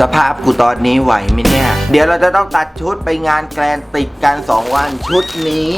สภาพกูตอนนี้ไหวไหมเนี่ย เดี๋ยวเราจะต้องตัดชุดไปงานแกรนด์ติดกัน 2 วัน ชุดนี้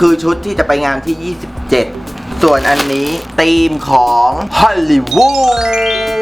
คือชุดที่จะไปงานที่ 27 ส่วนอันนี้ธีมของฮอลลีวู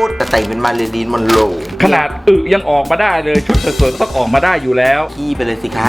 ดจะแต่งเป็นมาเรลีนมอนโรขนาดอึยังออกมาได้เลยชุดสวยๆก็ต้องออกมาได้อยู่แล้ว ขี้ไปเลยสิคะ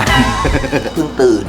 เพิ่งตื่น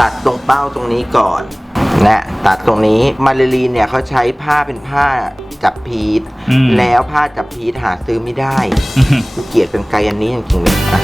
ตัดตรงเป้าตรงนี้ก่อนนะตัดตรงนี้มาเรลีนเนี่ยเขาใช้ผ้าเป็นผ้า จับพีทอืม แล้วผ้าจับพีทหาซื้อไม่ได้กูเกลียดเป็นไกลอันนี้จริงๆเลยอะ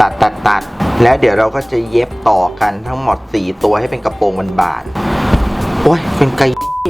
ตัดตัดตัด แล้วเดี๋ยวเราก็จะเย็บต่อกันทั้งหมด4ตัวให้เป็นกระโปรงบานๆโอ้ยเป็นไกล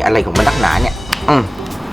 อะไรของมันนักหนาเนี่ย อืม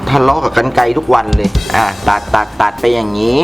ทะเลาะกับกันไกลทุกวันเลย อะตัดตัดตัดไปอย่างนี้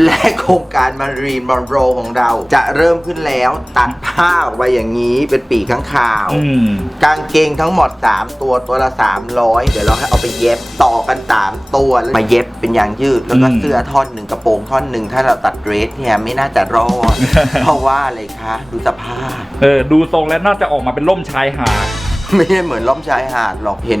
และโครงการมารีนบอลโรของเรา จะเริ่มขึ้นแล้วตัดผ้าออกไปอย่างนี้เป็นปีกข้างคาว อืม กางเกงทั้งหมด 3 ตัวตัวละ 300 เดี๋ยวเราให้เอาไปเย็บต่อกัน 3 ตัวแล้วมาเย็บเป็นยางยืด แล้วก็อืมเสื้อท่อนหนึ่งกระโปรงท่อนหนึ่งถ้าเราตัดเดรสเนี่ยไม่น่าจะรอด เพราะว่าอะไรคะ ดูสภาพ เออ ดูทรงแล้วน่าจะออกมาเป็นล่มชายหาด ไม่ได้เหมือนล้อมชายหาดหรอกเห็น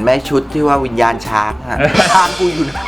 ไหมชุดที่ว่าวิญญาณช้างอะ ช้างกูอยู่ไหน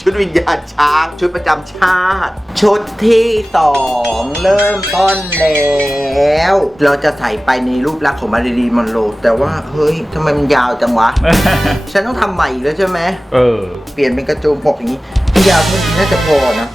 ชุดวิญญาณช้าง ชุดประจำชาติ ชุดที่สองเริ่มต้นแล้ว เราจะใส่ไปในรูปลักษณ์ของมาริลีนมอนโรแต่ว่าเฮ้ยทำไมมันยาวจังวะ ฉันต้องทำใหม่อีกแล้วใช่ไหม เออ เปลี่ยนเป็นกระโจมปกอย่างนี้ที่ยาวเท่านี้น่าจะพอนะ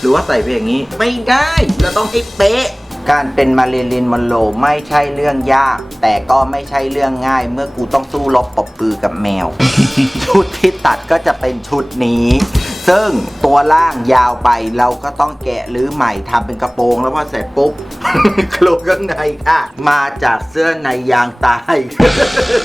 หรือว่าใส่ไปอย่างนี้ ไม่ได้ เราต้องให้เป๊ะ การเป็นมาเรลินมอนโรไม่ใช่เรื่องยาก แต่ก็ไม่ใช่เรื่องง่าย เมื่อกูต้องสู้รบปบปือกับแมว ชุดที่ตัดก็จะเป็นชุดนี้ ซึ่งตัวล่างยาวไปเราก็ต้องแกะหรือใหม่ทำเป็นกระโปรงแล้วพอเสร็จปุ๊บ โครงข้างในค่ะ มาจากเสื้อในยางตาย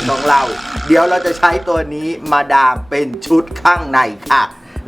ของเรา เดี๋ยวเราจะใช้ตัวนี้มาดามเป็นชุดข้างในค่ะ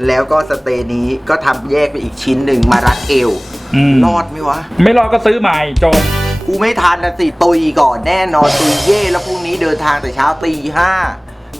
แล้วก็สเตย์นี้ก็ทำแยกไปอีกชิ้นหนึ่งมารัดเอว อืม รอดไหมวะ ไม่รอดก็ซื้อใหม่จบ กูไม่ทันนะสิตุยก่อนแน่นอนตุยเย่แล้วพรุ่งนี้เดินทางแต่เช้าตีห้า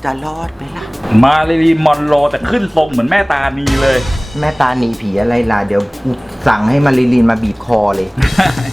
จะรอดไหมล่ะ มาเรลีนมอนโรแต่ขึ้นทรงเหมือนแม่ตานีเลย แม่ตาหนีผีอะไรล่ะ เดี๋ยวกูสั่งให้มาริลีนมาบีบคอเลย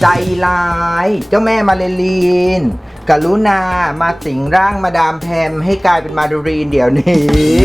ใจร้าย เจ้าแม่มาริลีนกรุณามาสิงร่างมาดามแพมให้กลายเป็นมาดูรีนเดี๋ยวนี้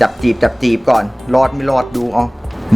จับจีบจับจีบก่อน รอดไม่รอดดูเอา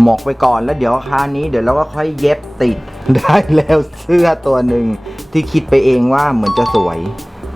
หมกไปก่อนแล้วเดี๋ยวคราวนี้เดี๋ยวเราก็ค่อยเย็บติดได้แล้วเสื้อตัวหนึ่งที่คิดไปเองว่าเหมือนจะสวย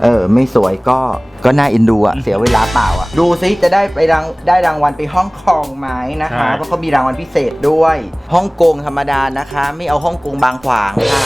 เออ ไม่สวยก็ก็น่าเอ็นดูอะเสียเวลาเปล่าอะดูซิจะได้ไปรางได้รางวัลไปฮ่องกงไหมนะคะใช่เพราะเขามีรางวัลพิเศษด้วยฮ่องกงธรรมดานะคะ ไม่เอาฮ่องกงบางขวางค่ะ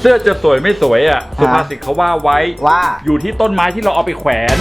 เสื้อจะสวยไม่สวยอะสุภาษิตเขาว่าไว้ว่า อยู่ที่ต้นไม้ที่เราเอาไปแขวน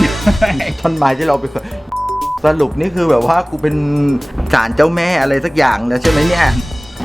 ท่อนไม้ที่เราไป สรุปนี่คือแบบว่ากูเป็นศาลเจ้าแม่อะไรสักอย่างนะใช่ไหมเนี่ย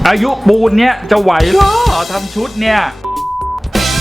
อายุปูนเนี้ยจะไหวเหรอทำชุดเนี่ย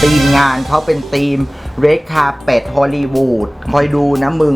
ทีมงานเขาเป็นทีมเรดคาเป็ดฮอลลีวูดคอยดูนะมึง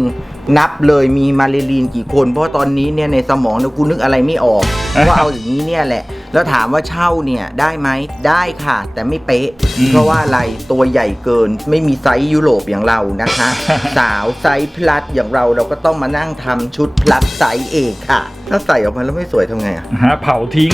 นับเลยมีมาริลีนกี่คน เพราะตอนนี้เนี่ยในสมองเนี่ยกูนึกอะไรไม่ออก ว่าเอาอย่างนี้เนี่ยแหละ แล้วถามว่าเช่าเนี่ยได้ไหมได้ค่ะ แต่ไม่เป๊ะอืมเพราะว่าอะไรตัวใหญ่เกินไม่มีไซส์ยุโรปอย่างเรานะคะ สาวไซส์พลัสอย่างเราเราก็ต้องมานั่งทำชุดพลัสไซส์เองค่ะถ้าใส่ออกมาแล้วไม่สวยทำไงอะฮะเผาทิ้ง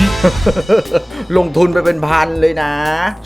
ลงทุนไปเป็นพันเลยนะ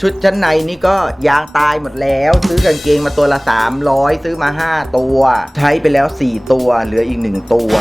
ชุดชั้นในนี่ก็ยางตายหมดแล้ว ซื้อกางเกงมาตัวละ 300 ซื้อมา 5 ตัว ใช้ไปแล้ว 4 ตัว เหลืออีก 1 ตัว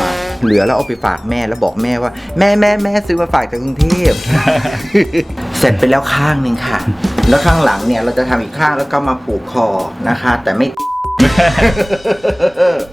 เหลือแล้วเอาไปฝากแม่แล้วบอกแม่ว่า แม่แม่แม่ซื้อมาฝากจากกรุงเทพ เสร็จไปแล้วข้างหนึ่งค่ะ แล้วข้างหลังเนี่ยเราจะทำอีกข้างแล้วก็มาผูกคอนะคะ แต่ไม่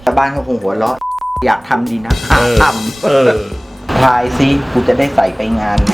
ชาวบ้านเขาคงหัวเราะ อยากทำดีนะหาทำเออทายซิกูจะได้ใส่ไปงานไหม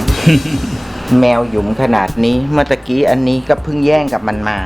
แมวหยุมขนาดนี้เมื่อตะกี้อันนี้ก็เพิ่งแย่งกับมันมา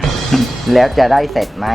แล้วจะได้เสร็จไหม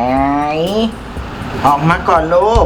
ออกมาก่อนลูก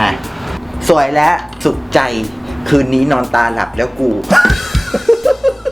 นะสวยแล้วสุขใจ คืนนี้นอนตาหลับแล้วกู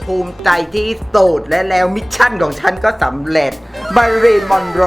ภูมิใจที่สุดและแล้วมิชชั่นของฉันก็สำเร็จบารีนมอนโร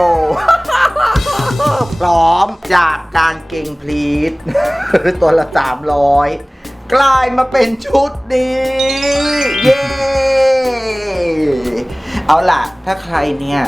พร้อมจากการเก่งพลีทตัวละสามร้อยกลายมาเป็นชุดนี้ เย้ เอาล่ะ ถ้าใครเนี่ย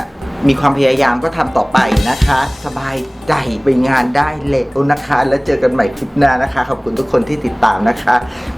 มีความพยายามก็ทำต่อไปนะคะ สบายใจไปงานได้เลยนะคะ แล้วเจอกันใหม่คลิปหน้านะคะ ขอบคุณทุกคนที่ติดตามนะคะ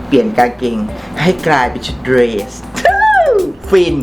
เปลี่ยนกางเกงให้กลายเป็นชุดเดรสฟิน